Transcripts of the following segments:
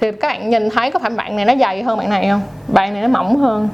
thì các bạn nhìn thấy có phải bạn này nó dày hơn bạn này không bạn này nó mỏng hơn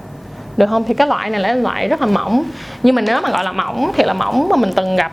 được không thì cái loại này là loại rất là mỏng nhưng mà nếu mà gọi là mỏng thì là mỏng mà mình từng gặp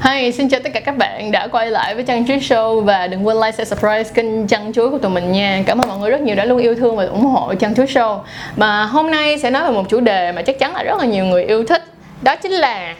Hi, xin chào tất cả các bạn đã quay lại với Trăng Chuối Show và đừng quên like, share, subscribe kênh Trăng Chuối của tụi mình nha. Cảm ơn mọi người rất nhiều đã luôn yêu thương và ủng hộ Trăng Chuối Show. Mà hôm nay sẽ nói về một chủ đề mà chắc chắn là rất là nhiều người yêu thích. Đó chính là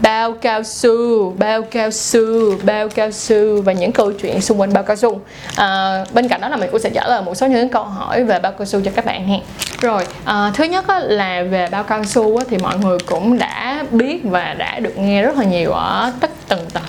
bao cao su bao cao su bao cao su và những câu chuyện xung quanh bao cao su. À, bên cạnh đó là mình cũng sẽ trả lời một số những câu hỏi về bao cao su cho các bạn nha rồi à, thứ nhất á, là về bao cao su á, thì mọi người cũng đã biết và đã được nghe rất là nhiều ở tất từng tầng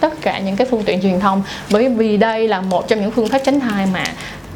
tất cả những cái phương tiện truyền thông. Bởi vì đây là một trong những phương pháp tránh thai mà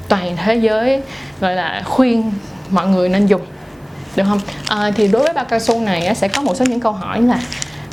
toàn thế giới gọi là khuyên mọi người nên dùng được không? À, thì đối với bao cao su này sẽ có một số những câu hỏi là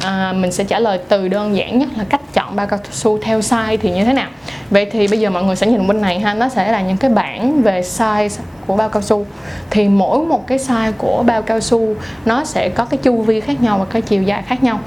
à, mình sẽ trả lời từ đơn giản nhất là cách chọn bao cao su theo size thì như thế nào. Vậy thì bây giờ mọi người sẽ nhìn bên này ha nó sẽ là những cái bảng về size của bao cao su. Thì mỗi một cái size của bao cao su nó sẽ có cái chu vi khác nhau và cái chiều dài khác nhau.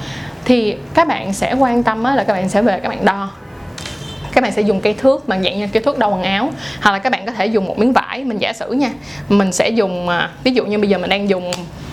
Thì các bạn sẽ quan tâm là các bạn sẽ về các bạn đo. Các bạn sẽ dùng cây thước bằng dạng như cây thước đo quần áo hoặc là các bạn có thể dùng một miếng vải. Mình giả sử nha mình sẽ dùng à, ví dụ như bây giờ mình đang dùng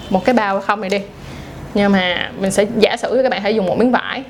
một cái bao không này đi nhưng mà mình sẽ giả sử các bạn hãy dùng một miếng vải.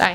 Đây,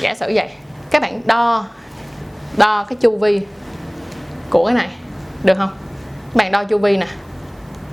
giả sử vậy. Các bạn đo đo cái chu vi của cái này, được không? Các bạn đo chu vi nè.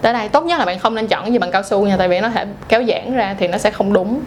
Tới đây, tốt nhất là bạn không nên chọn cái gì bằng cao su nha, tại vì nó thể kéo giãn ra thì nó sẽ không đúng.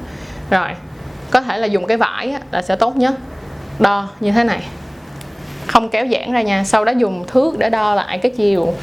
Rồi, có thể là dùng cái vải là sẽ tốt nhất. Đo như thế này. Không kéo giãn ra nha, sau đó dùng thước để đo lại cái chiều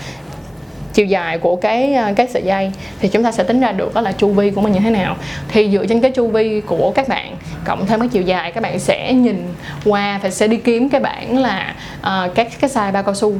chiều dài của cái ờ, cái sợi dây thì chúng ta sẽ tính ra được đó là chu vi của mình như thế nào. Thì dựa trên cái chu vi của các bạn cộng thêm cái chiều dài các bạn sẽ nhìn qua và sẽ đi kiếm cái bảng là uh, các cái size bao cao su.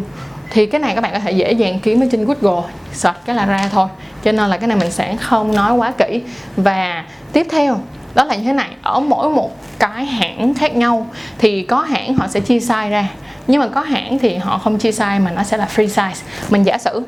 Thì cái này các bạn có thể dễ dàng kiếm ở trên Google search cái là ra thôi. Cho nên là cái này mình sẽ không nói quá kỹ. Và tiếp theo đó là như thế này ở mỗi một cái hãng khác nhau thì có hãng họ sẽ chia size ra. Nhưng mà có hãng thì họ không chia size mà nó sẽ là free size. Mình giả sử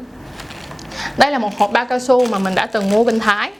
đây là một hộp bao cao su mà mình đã từng mua bên Thái.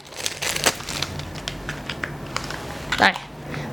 Đây,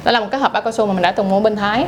đó là một cái hộp bao cao su mà mình đã từng mua bên Thái.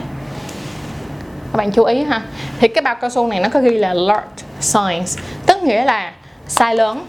Các bạn chú ý ha. Thì cái bao cao su này nó có ghi là large size tức nghĩa là size lớn.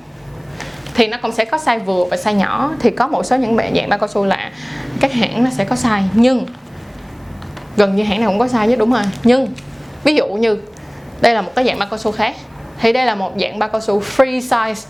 Thì nó cũng sẽ có size vừa và size nhỏ. Thì có một số những dạng bao cao su là các hãng nó sẽ có size, nhưng gần như hãng nào cũng có size chứ, đúng rồi nhưng, ví dụ như đây là một cái dạng bao cao su khác thì đây là một dạng bao cao su free size.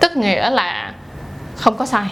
Tức nghĩa là không có size.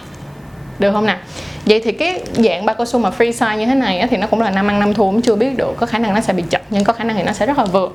Được không nào? Vậy thì cái dạng bao cao su mà free size như thế này thì nó cũng là năm ăn năm thua, cũng chưa biết được có khả năng nó sẽ bị chật, nhưng có khả năng thì nó sẽ rất là vừa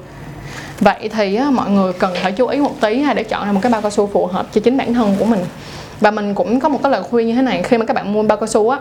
vậy thì mọi người cần phải chú ý một tí để chọn ra một cái bao cao su phù hợp cho chính bản thân của mình. Và mình cũng có một cái lời khuyên như thế này, khi mà các bạn mua bao cao su á,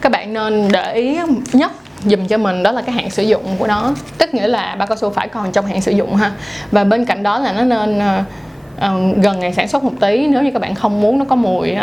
các bạn nên để ý nhất dùm cho mình đó là cái hạn sử dụng của nó. Tức nghĩa là bao cao su phải còn trong hạn sử dụng ha. Và bên cạnh đó là nó nên uh, gần ngày sản xuất một tí nếu như các bạn không muốn nó có mùi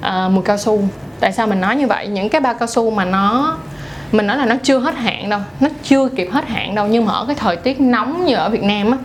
uh, mùi cao su. Tại sao mình nói như vậy? Những cái bao cao su mà nó mình nói là nó chưa hết hạn đâu nó chưa kịp hết hạn đâu nhưng mà ở cái thời tiết nóng như ở Việt Nam á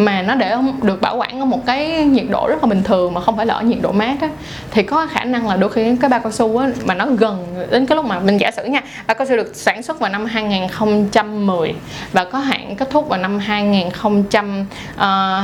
mà nó để được bảo quản ở một cái nhiệt độ rất là bình thường mà không phải là ở nhiệt độ mát á thì có khả năng là đôi khi cái bao cao su á mà nó gần đến cái lúc mà mình giả sử nha bao cao su được sản xuất vào năm 2010 và có hạn kết thúc vào năm 2015 ờ,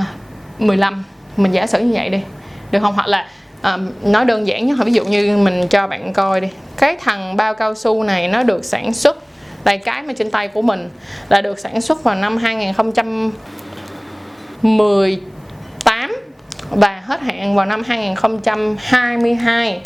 mình giả sử như vậy đi được không? Hoặc là à, nói đơn giản nhất ví dụ như mình cho bạn coi đi cái thằng bao cao su này nó được sản xuất đây cái mà trên tay của mình là được sản xuất vào năm 18 và hết hạn vào năm 2022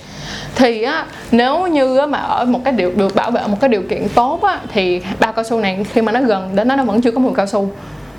thì á, nếu như á, mà ở một cái điều được bảo vệ một cái điều kiện tốt á, thì bao cao su này khi mà nó gần đến nó nó vẫn chưa có mùi cao su.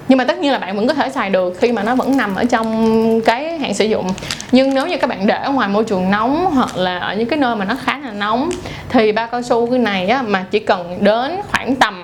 Nhưng mà tất nhiên là bạn vẫn có thể xài được khi mà nó vẫn nằm ở trong cái hạn sử dụng. Nhưng nếu như các bạn để ở ngoài môi trường nóng hoặc là ở những cái nơi mà nó khá là nóng thì bao cao su cái này á, mà chỉ cần đến khoảng tầm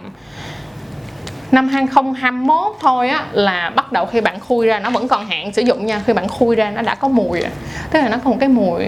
năm 2021 thôi á, là bắt đầu khi bạn khui ra, nó vẫn còn hạn sử dụng nha. Khi bạn khui ra, nó đã có mùi rồi. Tức là nó có một cái mùi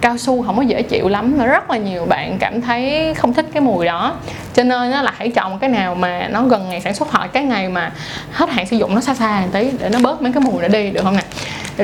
cao su, không có dễ chịu lắm, mà rất là nhiều bạn cảm thấy không thích cái mùi đó. Cho nên nó là hãy chọn cái nào mà nó gần ngày sản xuất hoặc cái ngày mà hết hạn sử dụng, nó xa xa một tí, để nó bớt mấy cái mùi đó đi, được không nè?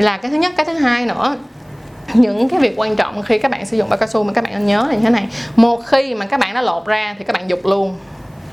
Là cái thứ nhất, cái thứ hai nữa, những cái việc quan trọng khi các bạn sử dụng bao cao su mà các bạn nên nhớ là như thế này. Một khi mà các bạn đã lột ra thì các bạn dục luôn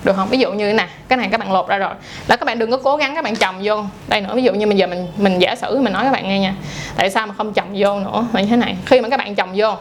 được không? Ví dụ như nè, cái này các bạn lột ra rồi. Là các bạn đừng có cố gắng các bạn chồng vô. Đây nữa, ví dụ như bây giờ mình mình giả sử mình nói các bạn nghe nha. Tại sao mà không chồng vô nữa? Như thế này, khi mà các bạn chồng vô,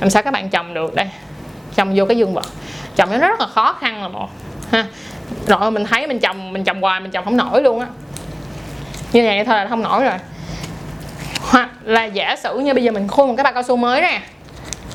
làm sao các bạn chồng được? Đây, chồng vô cái dương vật. Chồng nó rất là khó khăn là một ha. Rồi mình thấy mình chồng mình chồng hoài, mình chồng không nổi luôn á. Như vậy thôi là không nổi rồi. Hoặc là giả sử như bây giờ mình khui một cái bao cao su mới ra.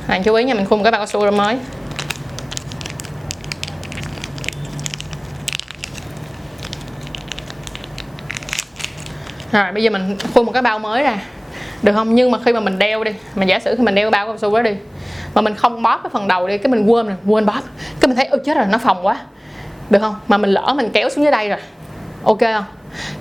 Bạn chú ý nha, mình khui một cái bao cao su mới. Rồi, bây giờ mình khui một cái bao mới ra. Được không? Nhưng mà khi mà mình đeo đi mình giả sử khi mình đeo bao cao su đó đi, mà mình không bóp cái phần đầu đi, cái mình quên rồi, quên bóp. Cái mình thấy, ôi, chết rồi, nó phòng quá. Được không? Mà mình lỡ mình kéo xuống dưới đây rồi, ok không?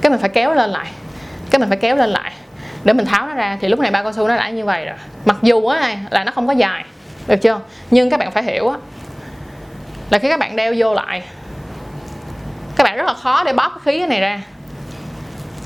Cái mình phải kéo lên lại, cái mình phải kéo lên lại để mình tháo nó ra. Thì lúc này bao cao su nó đã như vậy rồi. Mặc dù á này là nó không có dài, được chưa? Nhưng các bạn phải hiểu á, là khi các bạn đeo vô lại, các bạn rất là khó để bóp cái khí này ra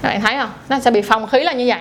bạn thấy không? Nó sẽ bị phong khí là như vậy.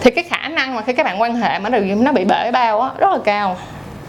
Thì cái khả năng mà khi các bạn quan hệ mà nó bị bể bao á rất là cao.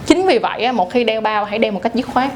Chính vì vậy một khi đeo bao hãy đeo một cách dứt khoát.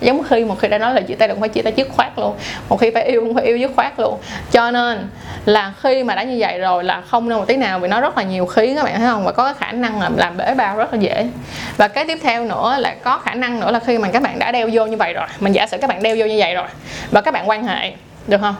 Giống khi một khi đã nói là chia tay đừng phải chia tay dứt khoát luôn. Một khi phải yêu cũng phải yêu dứt khoát luôn. Cho nên là khi mà đã như vậy rồi là không nên một tí nào vì nó rất là nhiều khí các bạn thấy không? Và có cái khả năng làm, làm bể bao rất là dễ. Và cái tiếp theo nữa là có khả năng nữa là khi mà các bạn đã đeo vô như vậy rồi. Mình giả sử các bạn đeo vô như vậy rồi và các bạn quan hệ được không?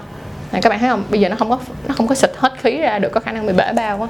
À, các bạn thấy không? Bây giờ nó không có nó không có xịt hết khí ra được có khả năng bị bể bao quá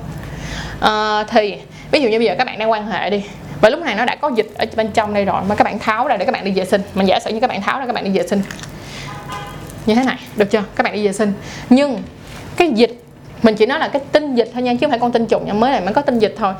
à, ờ, thì ví dụ như bây giờ các bạn đang quan hệ đi và lúc này nó đã có dịch ở bên trong đây rồi mà các bạn tháo ra để các bạn đi vệ sinh. Mình giả sử như các bạn tháo ra các bạn đi vệ sinh. Như thế này được chưa? Các bạn đi vệ sinh. Nhưng cái dịch mình chỉ nói là cái tinh dịch thôi nha chứ không phải con tinh trùng nha mới này mới có tinh dịch thôi.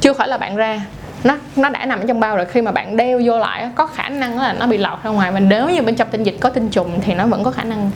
Chưa phải là bạn ra nó nó đã nằm ở trong bao rồi khi mà bạn đeo vô lại có khả năng là nó bị lọt ra ngoài. Mình nếu như bên trong tinh dịch có tinh trùng thì nó vẫn có khả năng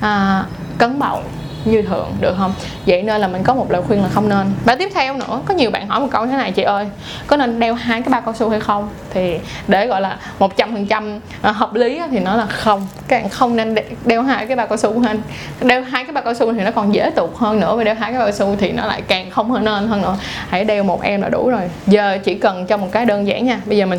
à, cấn bầu như thường được không? Vậy nên là mình có một lời khuyên là không nên. Và tiếp theo nữa có nhiều bạn hỏi một câu thế này chị ơi có nên đeo hai cái bao cao su hay không? Thì để gọi là một trăm phần trăm à, hợp lý thì nó là không. Các bạn không nên đeo hai cái bao cao su hơn đeo hai cái bao cao su thì nó còn dễ tụt hơn nữa và đeo hai cái bao cao su thì nó lại càng không hơn nên hơn nữa. Hãy đeo một em là đủ rồi. Giờ chỉ cần cho một cái đơn giản nha. Bây giờ mình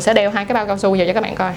sẽ đeo hai cái bao cao su vào cho các bạn coi.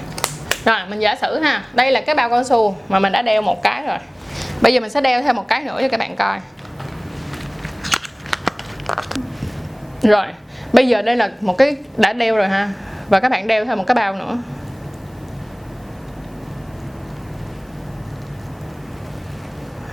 Rồi mình giả sử ha. Đây là cái bao cao su mà mình đã đeo một cái rồi bây giờ mình sẽ đeo thêm một cái nữa cho các bạn coi. Rồi, bây giờ đây là một cái đã đeo rồi ha. Và các bạn đeo thêm một cái bao nữa.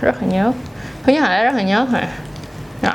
Rất là nhớ. Thứ nhất là rất là nhớ hả rồi,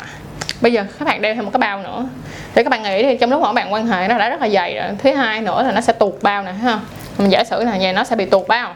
bây giờ các bạn đeo thêm một cái bao nữa. Thì các bạn nghĩ thì trong lúc mà các bạn quan hệ nó đã rất là dày rồi. Thứ hai nữa là nó sẽ tuột bao nè, ha. Mình giả sử là vậy, nó sẽ bị tuột bao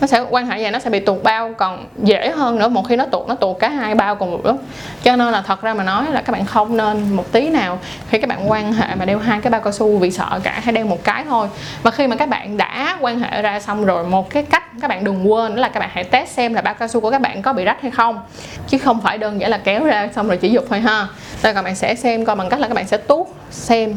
nó sẽ quan hệ vậy nó sẽ bị tuột bao, còn dễ hơn nữa, một khi nó tuột nó tuột cả hai bao cùng một lúc. Cho nên là thật ra mà nói là các bạn không nên một tí nào khi các bạn quan hệ mà đeo hai cái bao cao su vì sợ cả hay đeo một cái thôi. Và khi mà các bạn đã quan hệ ra xong rồi, một cái cách các bạn đừng quên đó là các bạn hãy test xem là bao cao su của các bạn có bị rách hay không. Chứ không phải đơn giản là kéo ra xong rồi chỉ dục thôi ha. Đây các bạn sẽ xem coi bằng cách là các bạn sẽ tuốt, xem,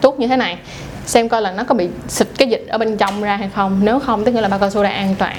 tuốt như thế này. Xem coi là nó có bị xịt cái dịch ở bên trong ra hay không. Nếu không, tức nghĩa là bao cao su đã an toàn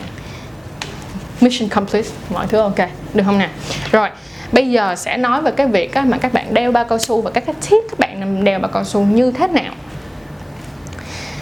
mission complete. Mọi thứ ok. Được không nào rồi bây giờ sẽ nói về cái việc á, mà các bạn đeo bao cao su và các cái tip các bạn đeo bao cao su như thế nào.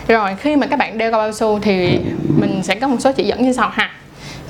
Rồi khi mà các bạn đeo bao cao su thì mình sẽ có một số chỉ dẫn như sau ha.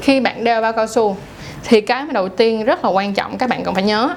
Khi bạn đeo bao cao su thì cái mà đầu tiên rất là quan trọng các bạn cần phải nhớ.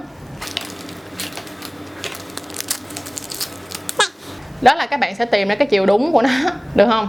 Đó là các bạn sẽ tìm ra cái chiều đúng của nó. Được không?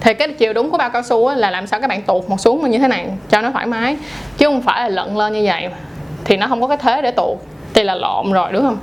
Thì cái chiều đúng của bao cao su là làm sao các bạn tuột một xuống như thế này, cho nó thoải mái. Chứ không phải là lận lên như vậy. Thì nó không có cái thế để tuột thì là lộn rồi, đúng không?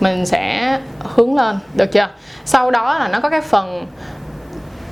Mình sẽ hướng lên. Được chưa? Sau đó là nó có cái phần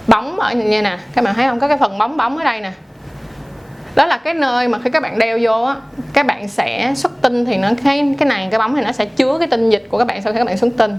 bóng ở như nè. Các bạn thấy không? Có cái phần bóng bóng ở đây nè. Đó là cái nơi mà khi các bạn đeo vô á, các bạn sẽ xuất tinh thì nó cái cái này, cái bóng thì nó sẽ chứa cái tinh dịch của các bạn sau khi các bạn xuất tinh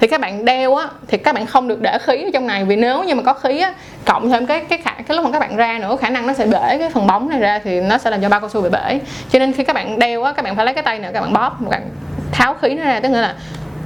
thì các bạn đeo á, thì các bạn không được để khí ở trong này, vì nếu như mà có khí á, cộng thêm cái cái khả, cái lúc mà các bạn ra nữa, khả năng nó sẽ bể cái phần bóng này ra thì nó sẽ làm cho bao cao su bị bể. Cho nên khi các bạn đeo á, các bạn phải lấy cái tay nữa các bạn bóp, các bạn tháo khí nó ra, tức nghĩa là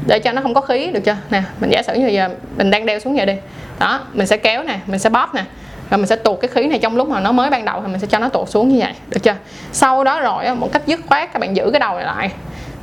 để cho nó không có khí được chưa? Nè, mình giả sử như giờ mình đang đeo xuống vậy đi. Đó, mình sẽ kéo nè, mình sẽ bóp nè và mình sẽ tuột cái khí này trong lúc mà nó mới ban đầu thì mình sẽ cho nó tuột xuống như vậy, được chưa? Sau đó rồi một cách dứt khoát các bạn giữ cái đầu này lại,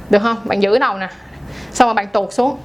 được không? Bạn giữ cái đầu nè, xong rồi bạn tuột xuống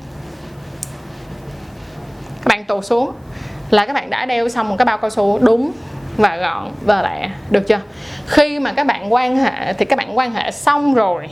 các bạn tụt xuống là các bạn đã đeo xong một cái bao cao su đúng và gọn và lẹ được chưa khi mà các bạn quan hệ thì các bạn quan hệ xong rồi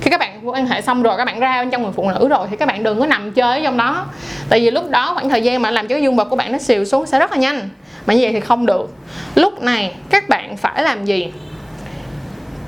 khi các bạn quan hệ xong rồi các bạn ra bên trong người phụ nữ rồi thì các bạn đừng có nằm chơi trong đó tại vì lúc đó khoảng thời gian mà làm cho cái dương vật của bạn nó xìu xuống sẽ rất là nhanh mà như vậy thì không được lúc này các bạn phải làm gì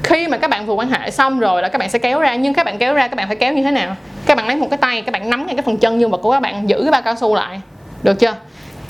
khi mà các bạn vừa quan hệ xong rồi là các bạn sẽ kéo ra nhưng các bạn kéo ra các bạn phải kéo như thế nào các bạn lấy một cái tay các bạn nắm ngay cái phần chân dương vật của các bạn giữ cái bao cao su lại được chưa?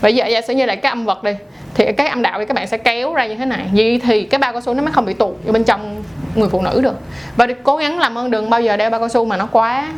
Vậy giờ giả sử như là cái âm vật đi. Thì cái âm đạo thì các bạn sẽ kéo ra như thế này. Vậy thì cái bao cao su nó mới không bị tụt vô bên trong người phụ nữ được. Và cố gắng làm ơn đừng bao giờ đeo bao cao su mà nó quá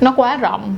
nó quá rộng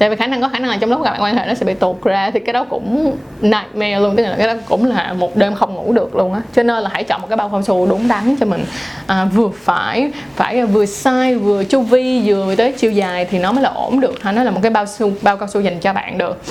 tại vì khả năng có khả năng là trong lúc gặp bạn quan hệ nó sẽ bị tuột ra thì cái đó cũng nightmare luôn. Tức là cái đó cũng là một đêm không ngủ được luôn á. Cho nên là hãy chọn một cái bao cao su đúng đắn cho mình. À, vừa phải phải vừa size vừa chu vi vừa tới chiều dài thì nó mới là ổn được. Ha nó là một cái bao su bao cao su dành cho bạn được.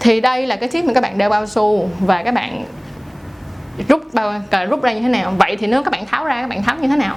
Thì đây là cái tip mà các bạn đeo bao su và các bạn rút bao rút ra như thế nào. Vậy thì nếu các bạn tháo ra các bạn tháo như thế nào?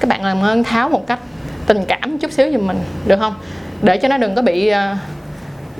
Các bạn làm ơn tháo một cách tình cảm chút xíu giùm mình được không? Để cho nó đừng có bị uh,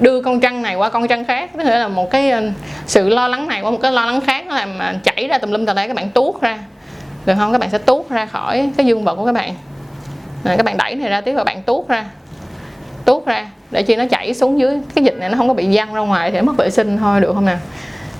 đưa con trăng này qua con trăng khác. Có thể là một cái ờ, sự lo lắng này qua một cái lo lắng khác nó làm chảy ra tùm lum tà lá các bạn tuốt ra. Được không? Các bạn sẽ tuốt ra khỏi cái dương vật của các bạn. Này, các bạn đẩy này ra tiếp và bạn tuốt ra. Tuốt ra để chi nó chảy xuống dưới. Cái dịch này nó không có bị văng ra ngoài thì mất vệ sinh thôi được không nào?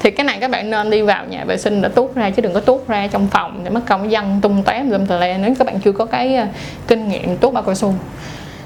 Thì cái này các bạn nên đi vào nhà vệ sinh để tuốt ra chứ đừng có tuốt ra trong phòng để mất công văng tung tóe lum tà le nếu các bạn chưa có cái ờ, kinh nghiệm tuốt bao cao su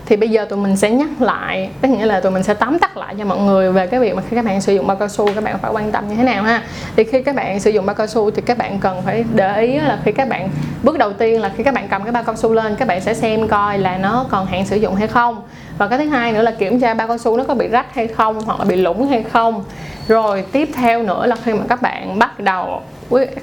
thì bây giờ tụi mình sẽ nhắc lại tức nghĩa là tụi mình sẽ tóm tắt lại cho mọi người về cái việc mà khi các bạn sử dụng bao cao su, các bạn phải quan tâm như thế nào ha. Thì khi các bạn sử dụng bao cao su thì các bạn cần phải để ý là khi các bạn, bước đầu tiên là khi các bạn cầm cái bao cao su lên, các bạn sẽ xem coi là nó còn hạn sử dụng hay không. Và cái thứ hai nữa là kiểm tra bao cao su nó có bị rách hay không, hoặc là bị lủng hay không. Rồi tiếp theo nữa là khi mà các bạn bắt đầu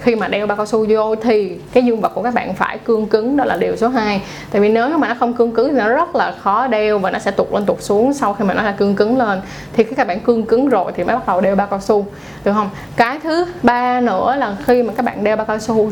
khi mà đeo bao cao su vô thì cái dương vật của các bạn phải cương cứng đó là điều số 2 tại vì nếu mà nó không cương cứng thì nó rất là khó đeo và nó sẽ tụt lên tụt xuống sau khi mà nó là cương cứng lên. Thì khi các bạn cương cứng rồi thì mới bắt đầu đeo bao cao su được không? Cái thứ ba nữa là khi mà các bạn đeo bao cao su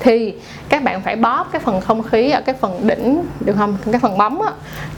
thì các bạn phải bóp cái phần không khí ở cái phần đỉnh được không? Cái phần bóng á.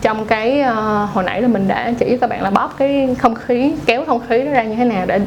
Trong cái uh, hồi nãy là mình đã chỉ các bạn là bóp cái không khí kéo không khí ra như thế nào để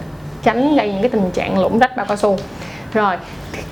tránh gây những cái tình trạng lủng rách bao cao su rồi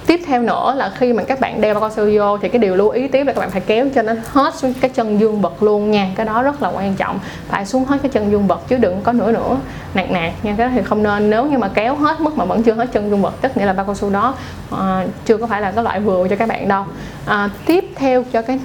tiếp theo nữa là khi mà các bạn đeo bao cao su vô thì cái điều lưu ý tiếp là các bạn phải kéo cho nó hết xuống cái chân dương vật luôn nha. Cái đó rất là quan trọng. Phải xuống hết cái chân dương vật chứ đừng có nữa nữa nặng nặng nha. Cái đó thì không nên. Nếu như mà kéo hết mức mà vẫn chưa hết chân dương vật tức nghĩa là bao cao su đó uh, chưa có phải là cái loại vừa cho các bạn đâu. Uh, tiếp theo cho cái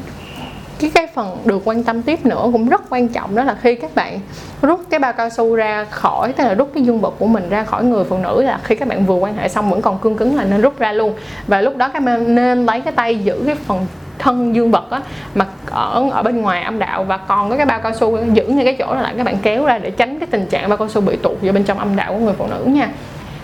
cái cái phần được quan tâm tiếp nữa cũng rất quan trọng, đó là khi các bạn rút cái bao cao su ra khỏi, tức là rút cái dương vật của mình ra khỏi người phụ nữ là khi các bạn vừa quan hệ xong vẫn còn cương cứng là nên rút ra luôn. Và lúc đó các bạn nên lấy cái tay giữ cái phần thân dương vật á, mà ở ở bên ngoài âm đạo. Và còn có cái bao cao su giữ ngay cái chỗ đó lại các bạn kéo ra để tránh cái tình trạng bao cao su bị tụt vào bên trong âm đạo của người phụ nữ nha.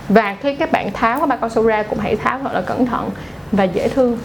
Và khi các bạn tháo cái bao cao su ra cũng hãy tháo thật là cẩn thận và dễ thương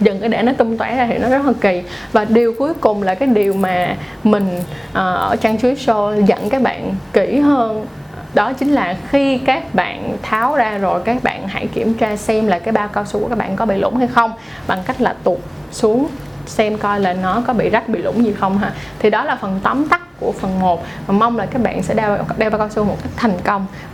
đừng có để nó tung tóe ra thì nó rất là kỳ. Và điều cuối cùng là cái điều mà mình uh, ở trang chuối show dẫn các bạn kỹ hơn đó chính là khi các bạn tháo ra rồi các bạn hãy kiểm tra xem là cái bao cao su của các bạn có bị lủng hay không bằng cách là tụt xuống xem coi là nó có bị rách bị lủng gì không ha. Thì đó là phần tóm tắt của phần 1 và mong là các bạn sẽ đeo đeo bao cao su một cách thành công.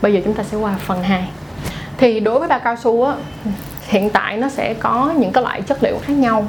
Bây giờ chúng ta sẽ qua phần 2 thì đối với bao cao su á hiện tại nó sẽ có những cái loại chất liệu khác nhau.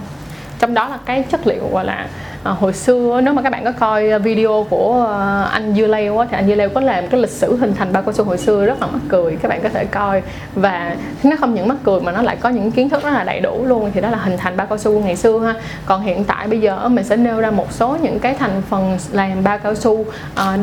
Trong đó là cái chất liệu gọi là à, hồi xưa nếu mà các bạn có coi video của à, anh Dư Leo á, thì anh Dư Leo có làm cái lịch sử hình thành bao cao su hồi xưa rất là mắc cười các bạn có thể coi. Và nó không những mắc cười mà nó lại có những kiến thức rất là đầy đủ luôn thì đó là hình thành bao cao su ngày xưa ha. Còn hiện tại bây giờ mình sẽ nêu ra một số những cái thành phần làm bao cao su uh,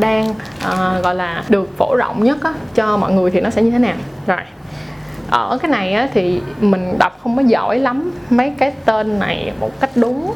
đang uh, gọi là được phổ rộng nhất á, cho mọi người thì nó sẽ như thế nào. Rồi ở cái này á, thì mình đọc không có giỏi lắm. Mấy cái tên này một cách đúng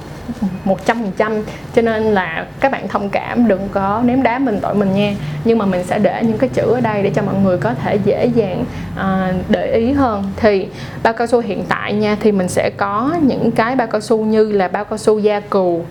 một trăm phần trăm. Cho nên là các bạn thông cảm đừng có ném đá mình tội mình nha. Nhưng mà mình sẽ để những cái chữ ở đây để cho mọi người có thể dễ dàng uh, để ý hơn. Thì bao cao su hiện tại nha thì mình sẽ có những cái bao cao su như là bao cao su da cừu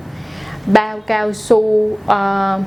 bao cao su uh,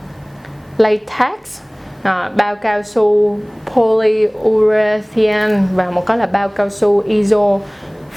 latex à, bao cao su polyurethane và một cái là bao cao su iso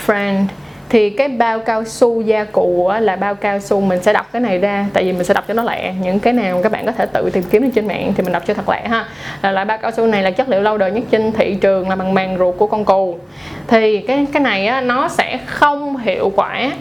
friend thì cái bao cao su da cụ á, là bao cao su mình sẽ đọc cái này ra tại vì mình sẽ đọc cho nó lẹ. Những cái nào các bạn có thể tự tìm kiếm trên mạng thì mình đọc cho thật lẹ ha. Là loại bao cao su này là chất liệu lâu đời nhất trên thị trường là bằng màng ruột của con cừu. Thì cái cái này á, nó sẽ không hiệu quả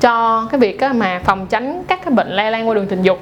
cho cái việc á, mà phòng tránh các cái bệnh lây lan qua đường tình dục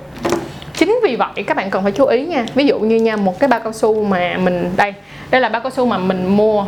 chính vì vậy các bạn cần phải chú ý nha. Ví dụ như nha một cái bao cao su mà mình đây đây là bao cao su mà mình mua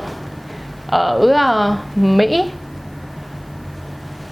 ở uh, Mỹ.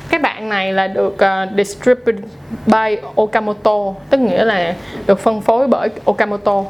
Cái bạn này là được ờ, uh, distributed by Okamoto tức nghĩa là được phân phối bởi Okamoto.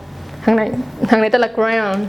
Thằng này thằng này tên là Crown.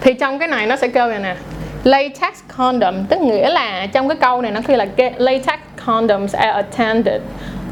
Thì trong cái này nó sẽ kêu này nè latex condom tức nghĩa là trong cái câu này nó kêu là latex condoms are attended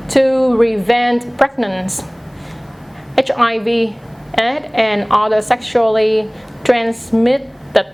to prevent pregnancy HIV AIDS and other sexually transmitted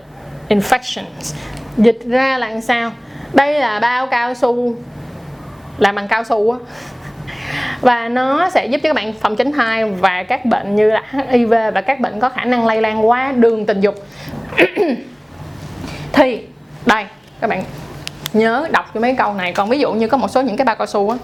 infections. Dịch ra là sao? Đây là bao cao su. Làm bằng cao su á. Và nó sẽ giúp cho các bạn phòng tránh thai và các bệnh như là HIV và các bệnh có khả năng lây lan qua đường tình dục. Thì, đây, các bạn nhớ đọc cho mấy câu này. Còn ví dụ như có một số những cái bao cao su á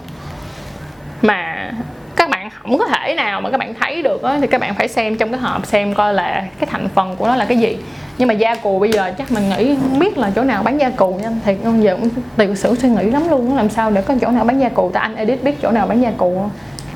mà các bạn không có thể nào mà các bạn thấy được á, thì các bạn phải xem trong cái hộp xem coi là cái thành phần của nó là cái gì. Nhưng mà da cù bây giờ chắc mình nghĩ không biết là chỗ nào bán da cù nha. Thì bây giờ cũng tiểu sử suy nghĩ lắm luôn làm sao để có chỗ nào bán da cù. Ta anh edit biết chỗ nào bán da cù không?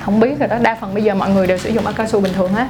Không biết rồi đó. Đa phần bây giờ mọi người đều sử dụng cao su bình thường hết.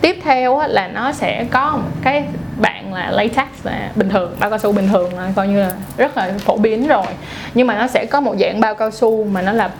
Tiếp theo là nó sẽ có một cái bạn là latex là bình thường bao cao su bình thường là coi như là rất là phổ biến rồi. Nhưng mà nó sẽ có một dạng bao cao su mà nó là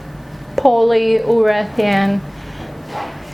polyurethane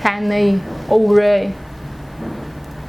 thani ure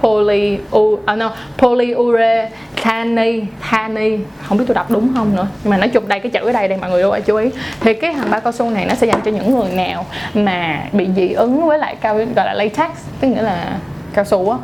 poly u à, uh, no, polyurethane thani không biết tôi đọc đúng không nữa. Nhưng mà nói chung đây cái chữ ở đây đây mọi người đâu chú ý. Thì cái hàng bao cao su này nó sẽ dành cho những người nào mà bị dị ứng với lại cao gọi là latex tức nghĩa là cao su á.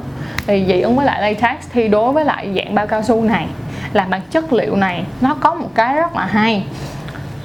Thì dị ứng với lại latex thì đối với lại dạng bao cao su này là bằng chất liệu này nó có một cái rất là hay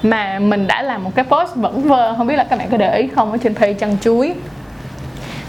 mà mình đã làm một cái post vẫn vơ không biết là các bạn có để ý không ở trên page chăn chuối.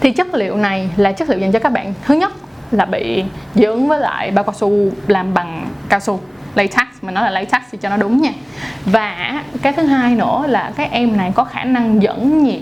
Thì chất liệu này là chất liệu dành cho các bạn. Thứ nhất là bị dị ứng với lại bao cao su làm bằng cao su latex mà nói là latex thì cho nó đúng nha. Và cái thứ hai nữa là các em này có khả năng dẫn nhiệt.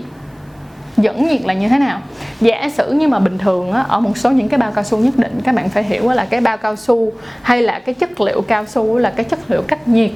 Dẫn nhiệt là như thế nào? Giả sử như mà bình thường á, ở một số những cái bao cao su nhất định các bạn phải hiểu là cái bao cao su hay là cái chất liệu cao su là cái chất liệu cách nhiệt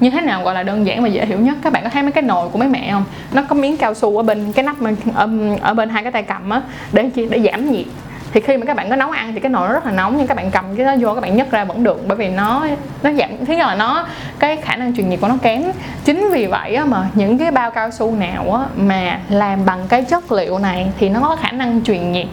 như thế nào gọi là đơn giản và dễ hiểu nhất? Các bạn có thấy mấy cái nồi của mấy mẹ không? Nó có miếng cao su ở bên cái nắp ở, ở bên hai cái tay cầm á để chi? Để giảm nhiệt. Thì khi mà các bạn có nấu ăn thì cái nồi nó rất là nóng nhưng các bạn cầm cái đó vô các bạn nhấc ra vẫn được bởi vì nó nó giảm thứ nhất là nó cái khả năng truyền nhiệt của nó kém. Chính vì vậy á, mà những cái bao cao su nào á, mà làm bằng cái chất liệu này thì nó có khả năng truyền nhiệt.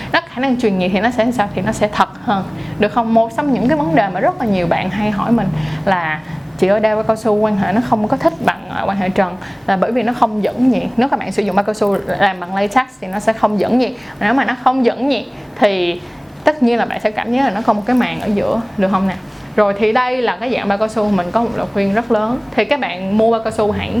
Nó khả năng truyền nhiệt thì nó sẽ sao? Thì nó sẽ thật hơn. Được không? Một trong những cái vấn đề mà rất là nhiều bạn hay hỏi mình là chị ơi, đeo bao cao su quan hệ nó không có thích bằng à, quan hệ trần. Là bởi vì nó không dẫn nhiệt. Nếu các bạn sử dụng bao cao su làm bằng latex thì nó sẽ không dẫn nhiệt. Nếu mà nó không dẫn nhiệt thì tất nhiên là bạn sẽ cảm giác là nó không một cái màng ở giữa. Được không nè? Rồi thì đây là cái dạng bao cao su mình có một lời khuyên rất lớn. Thì các bạn mua bao cao su hãy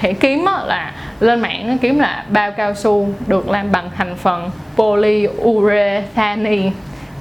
hãy kiếm là lên mạng kiếm là bao cao su được làm bằng thành phần polyurethane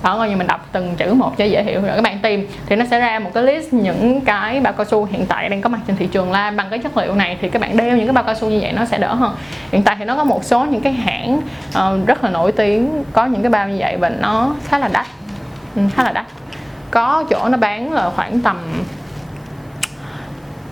đó coi như mình đọc từng chữ một cho dễ hiểu. Rồi các bạn tìm thì nó sẽ ra một cái list những cái bao cao su hiện tại đang có mặt trên thị trường là bằng cái chất liệu này thì các bạn đeo những cái bao cao su như vậy nó sẽ đỡ hơn. Hiện tại thì nó có một số những cái hãng uh, rất là nổi tiếng có những cái bao như vậy và nó khá là đắt. Ừ, khá là đắt. Có chỗ nó bán là khoảng tầm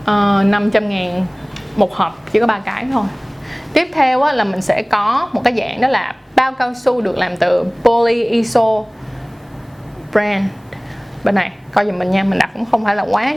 ờ, uh, 500 ngàn một hộp chỉ có ba cái thôi. Tiếp theo á, là mình sẽ có một cái dạng đó là bao cao su được làm từ polyiso brand. Bên này, coi giùm mình nha, mình đặt cũng không phải là quá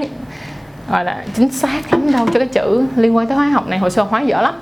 gọi là chính xác lắm đâu cho cái chữ liên quan tới hóa học này hồ sơ hóa dở lắm.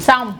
Xong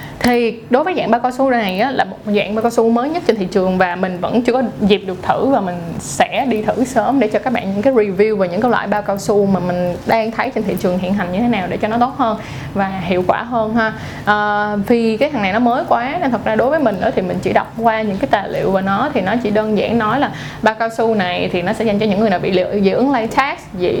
thì đối với dạng bao cao su này á, là một dạng bao cao su mới nhất trên thị trường và mình vẫn chưa có dịp được thử và mình sẽ đi thử sớm để cho các bạn những cái review về những cái loại bao cao su mà mình đang thấy trên thị trường hiện hành như thế nào để cho nó tốt hơn và hiệu quả hơn ha. À, vì cái thằng này nó mới quá nên thật ra đối với mình đó thì mình chỉ đọc qua những cái tài liệu và nó thì nó chỉ đơn giản nói là bao cao su này thì nó sẽ dành cho những người nào bị liệu dị ứng latex dị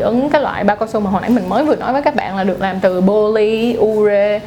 ứng cái loại bao cao su mà hồi nãy mình mới vừa nói với các bạn là được làm từ polyure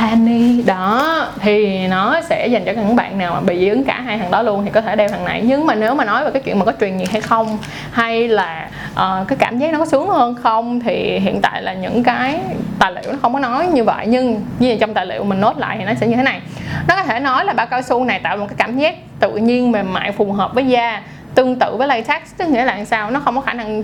Tani. Đó thì nó sẽ dành cho những bạn nào mà bị dị ứng cả hai thằng đó luôn thì có thể đeo thằng này. Nhưng mà nếu mà nói về cái chuyện mà có truyền nhiệt hay không hay là uh, cái cảm giác nó có sướng hơn không thì hiện tại là những cái tài liệu nó không có nói như vậy. Nhưng như trong tài liệu mình nốt lại thì nó sẽ như thế này. Nó có thể nói là bao cao su này tạo một cái cảm giác tự nhiên mềm mại phù hợp với da tương tự với latex tức nghĩa là sao? Nó không có khả năng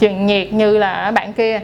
truyền nhiệt như là bạn kia.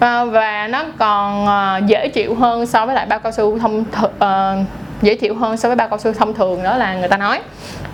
À, và nó còn à, dễ chịu hơn so với lại bao cao su thông uh, dễ chịu hơn so với bao cao su thông thường đó là người ta nói.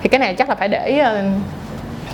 Thì cái này chắc là phải để à,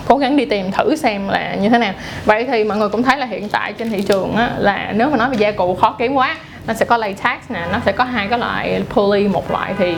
cố gắng đi tìm thử xem là như thế nào. Vậy thì mọi người cũng thấy là hiện tại trên thị trường á, là nếu mà nói về gia cụ khó kiếm quá nó sẽ có latex nè, nó sẽ có hai cái loại poly, một loại thì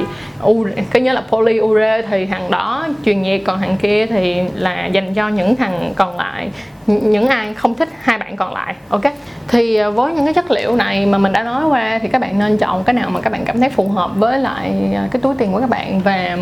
cái nhớ là poly ure thì thằng đó truyền nhiệt còn thằng kia thì là dành cho những thằng còn lại. Những ai không thích hai bạn còn lại, ok? Thì à, với những cái chất liệu này mà mình đã nói qua thì các bạn nên chọn cái nào mà các bạn cảm thấy phù hợp với lại à, cái túi tiền của các bạn. Và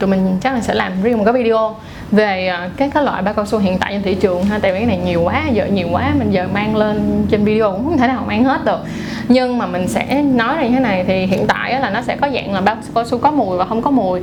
tụi mình chắc là sẽ làm riêng một cái video về à, các cái loại bao cao su hiện tại trên thị trường ha, tại vì cái này nhiều quá, giờ nhiều quá, mình giờ mang lên trên video cũng không thể nào mang hết được. Nhưng mà mình sẽ nói là như thế này, thì hiện tại là nó sẽ có dạng là bao cao su có mùi và không có mùi.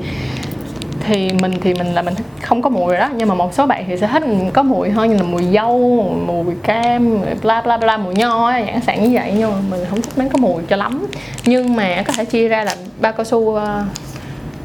Thì mình thì mình là mình không có mùi rồi đó, nhưng mà một số bạn thì sẽ thích có mùi hơn như là mùi dâu, mùi cam bla bla bla, mùi nho dạng sản như vậy, nhưng mà mình không thích bán có mùi cho lắm. Nhưng mà có thể chia ra là bao cao su à,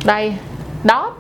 đây, đó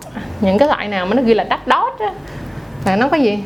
những cái loại nào mà nó ghi là đắt đót á. Là nó có gì?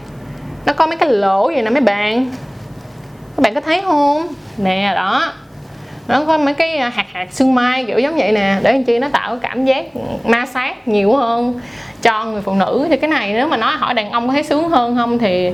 Nó có mấy cái lỗ vậy nè, mấy bạn các bạn có thấy không? Nè, đó. Nó có mấy cái à, hạt hạt xương mai kiểu giống vậy nè. Để anh chi? Nó tạo cảm giác ma sát nhiều hơn cho người phụ nữ. Thì cái này nếu mà nói hỏi đàn ông có thấy sướng hơn không thì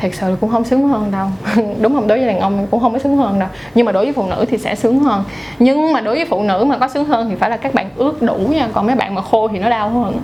thật sự cũng không sướng hơn đâu. Đúng không? Đối với đàn ông cũng không có sướng hơn đâu. Nhưng mà đối với phụ nữ thì sẽ sướng hơn. Nhưng mà đối với phụ nữ mà có sướng hơn thì phải là các bạn ướt đủ nha. Còn mấy bạn mà khô thì nó đau hơn.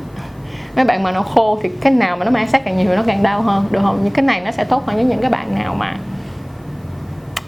Mấy bạn mà nó khô thì cái nào mà nó mang sát càng nhiều thì nó càng đau hơn. Được không? Những cái này nó sẽ tốt hơn với những cái bạn nào mà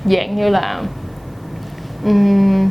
dạng như là um,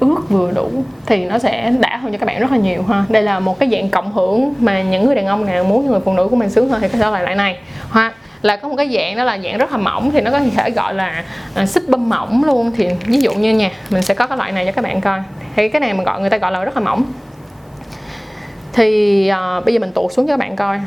ướt vừa đủ thì nó sẽ đã hơn cho các bạn rất là nhiều ha. Đây là một cái dạng cộng hưởng mà những người đàn ông nào muốn người phụ nữ của mình sướng hơn thì có thể loại lại này. Hoặc là có một cái dạng đó là dạng rất là mỏng thì nó có thể gọi là à, xích bơm mỏng luôn. Thì ví dụ như nha mình sẽ có cái loại này cho các bạn coi. Thì cái này mình gọi người ta gọi là rất là mỏng. Thì uh, bây giờ mình tuột xuống cho các bạn coi.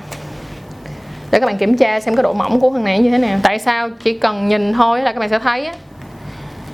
Để các bạn kiểm tra xem cái độ mỏng của thằng này như thế nào. Tại sao chỉ cần nhìn thôi là các bạn sẽ thấy á,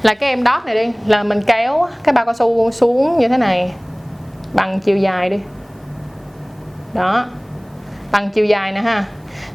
là cái em đót này đi là mình kéo cái bao cao su xuống như thế này. Bằng chiều dài đi. Đó. Bằng chiều dài nè ha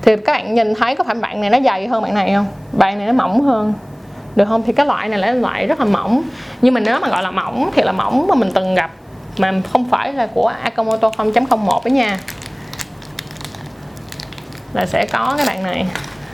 thì các bạn nhìn thấy có phải bạn này nó dày hơn bạn này không? Bạn này nó mỏng hơn. Được không? Thì cái loại này là loại rất là mỏng. Nhưng mà nếu mà gọi là mỏng thì là mỏng mà mình từng gặp mà không phải là của Akamoto 0.01 đó nha. Là sẽ có cái bạn này.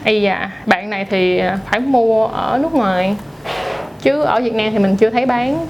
Ây dạ, bạn này thì phải mua ở nước ngoài. Chứ ở Việt Nam thì mình chưa thấy bán.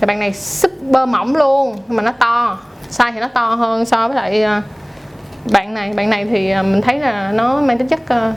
Thì bạn này super mỏng luôn mà nó to. Size thì nó to hơn so với lại ờ, bạn này bạn này thì à, mình thấy là nó mang tính chất uh,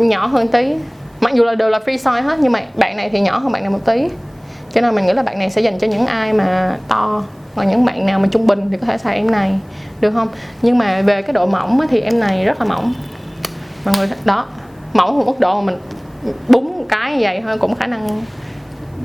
nhỏ hơn tí. Mặc dù là đều là free size hết nhưng mà bạn này thì nhỏ hơn bạn này một tí. Cho nên mình nghĩ là bạn này sẽ dành cho những ai mà to còn những bạn nào mà trung bình thì có thể xài em này được không? Nhưng mà về cái độ mỏng thì em này rất là mỏng. Mọi người đó mỏng một mức độ mà mình búng cái như vậy thôi cũng khả năng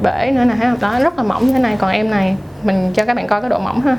bể nữa nè đó rất là mỏng như thế này. Còn em này mình cho các bạn coi cái độ mỏng ha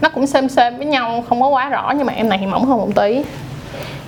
nó cũng xem xem với nhau, không có quá rõ, nhưng mà em này thì mỏng hơn một tí.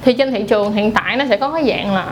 Thì trên thị trường hiện tại nó sẽ có cái dạng là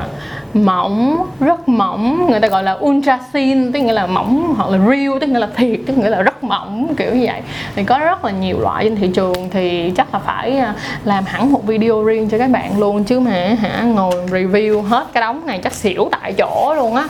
mỏng, rất mỏng, người ta gọi là ultra thin tức nghĩa là mỏng hoặc là real, tức nghĩa là thiệt, tức nghĩa là rất mỏng, kiểu như vậy. Thì có rất là nhiều loại trên thị trường thì chắc là phải à, làm hẳn một video riêng cho các bạn luôn, chứ mà hả, ngồi review hết cái đống này chắc xỉu tại chỗ luôn á.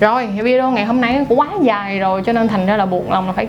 Rồi, video ngày hôm nay cũng quá dài rồi, cho nên thành ra là buộc lòng là phải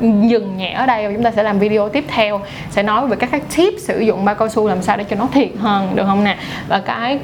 dừng nhẹ ở đây và chúng ta sẽ làm video tiếp theo, sẽ nói về các cái tip sử dụng bao cao su làm sao để cho nó thiệt hơn, được không nè? Và cái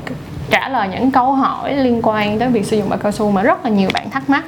trả lời những câu hỏi liên quan tới việc sử dụng bao cao su mà rất là nhiều bạn thắc mắc.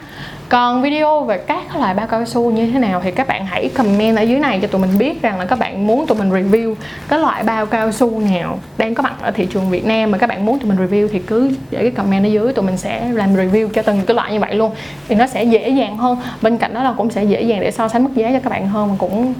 Còn video về các loại bao cao su như thế nào thì các bạn hãy comment ở dưới này cho tụi mình biết rằng là các bạn muốn tụi mình review cái loại bao cao su nào đang có mặt ở thị trường Việt Nam. Mà các bạn muốn tụi mình review thì cứ để cái comment ở dưới tụi mình sẽ làm review cho từng cái loại như vậy luôn. Thì nó sẽ dễ dàng hơn. Bên cạnh đó là cũng sẽ dễ dàng để so sánh mức giá cho các bạn hơn mà cũng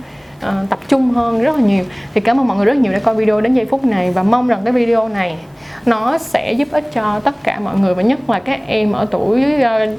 uh, tập trung hơn rất là nhiều. Thì cảm ơn mọi người rất nhiều đã coi video đến giây phút này và mong rằng cái video này nó sẽ giúp ích cho tất cả mọi người và nhất là các em ở tuổi uh,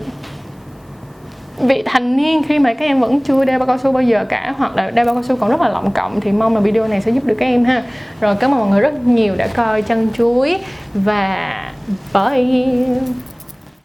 vị thành niên khi mà các em vẫn chưa đeo bao cao su bao giờ cả hoặc là đeo bao cao su còn rất là lọng cộng thì mong là video này sẽ giúp được các em ha. Rồi cảm ơn mọi người rất nhiều đã coi chân chuối và bye!